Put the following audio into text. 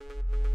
you